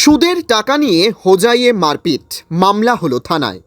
সুদের টাকা নিয়ে হোজাইয়ে মারপিট, মামলা হলো থানায়।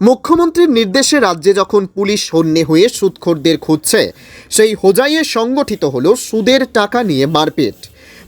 মুখ্যমন্ত্রীর নির্দেশে রাজ্যে যখন পুলিশ সন্নে হয়ে সুদখোরদের খুঁজছে, সেই হোজাইয়ে সংগঠিত হলো সুদের টাকা নিয়ে মারপিট।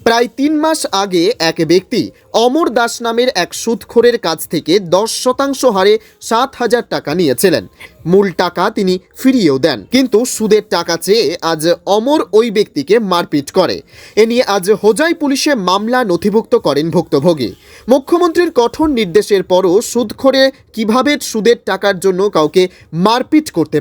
প্রায় তিন মাস আগে এক ব্যক্তি অমর দাস নামের এক সুদখোরের কাছ থেকে দশ শতাংশ হারে সাত হাজার টাকা নিয়েছিলেন। মূল টাকা তিনি ফিরিয়েও দেন। কিন্তু সুদের টাকা চেয়ে আজ অমর ওই ব্যক্তিকে মারপিট করে। এ নিয়ে আজ হোজাই পুলিশে মামলা নথিভুক্ত করেন ভুক্তভোগী। মুখ্যমন্ত্রীর কঠোর নির্দেশের পরও সুদখোরে কীভাবে সুদের টাকার জন্য কাউকে মারপিট করতে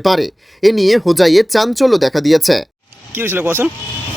পারে এ নিয়ে হোজাইয়ে চাঞ্চল্য দেখা দিয়েছে। কি এ,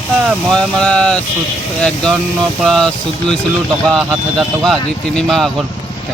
মই মানে সুদ একজনৰ পৰা সুদ লৈছিলোঁ টকা, সাত হাজাৰ টকা, আজি তিনি মাহ আগতে।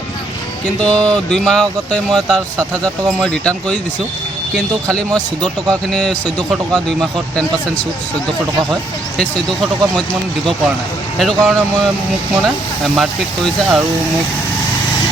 কিন্তু দুই মাহ আগতে মই তাৰ সাত হাজাৰ টকা মই ৰিটাৰ্ণ কৰি দিছোঁ। কিন্তু খালি মই সুদৰ টকাখিনি, চৈধ্যশ টকা দুই মাহত টেন পাৰ্চেণ্ট সুদ চৈধ্যশ টকা হয়। সেই চৈধ্যশ টকা মই মানে দিব পৰা নাই। সেইটো কাৰণে মই মোক মানে মাৰপিট কৰিছে আৰু মোক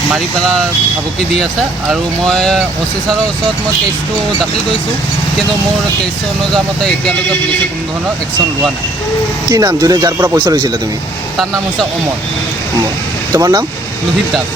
মাৰি পেলাই ভাবুকি দি আছে আৰু মই অচি ছাৰৰ ওচৰত মই কেছটো দাখিল কৰিছোঁ কিন্তু মোৰ কেছ অনুযায়ী মতে এতিয়ালৈকে পুলিচে কোনো ধৰণৰ একশ্যন লোৱা নাই। কি নাম? যোনে যাৰ পৰা পইচা লৈছিলে তুমি? তাৰ নাম হৈছে অমৰ তোমাৰ নাম? লোহিত দাস।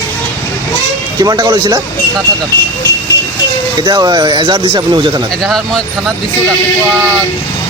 কিমান টকা লৈছিলে? সাত হাজাৰ। এতিয়া এজাহাৰ দিছে আপুনি উজা থানাত? এজাহাৰ মই থানাত দিছোঁ ৰাতিপুৱা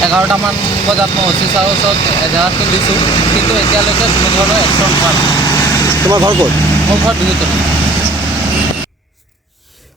এঘাৰটামান বজাত মই অচি ছাৰৰ ওচৰত এজাহাৰটো দিছোঁ কিন্তু এতিয়ালৈকে কোনো ধৰণৰ একশ্যন হোৱা নাই। তোমাৰ ঘৰ ক'ত?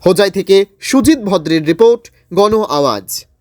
হোজাই থেকে সুজিত ভদ্রের রিপোর্ট গণ আওয়াজ।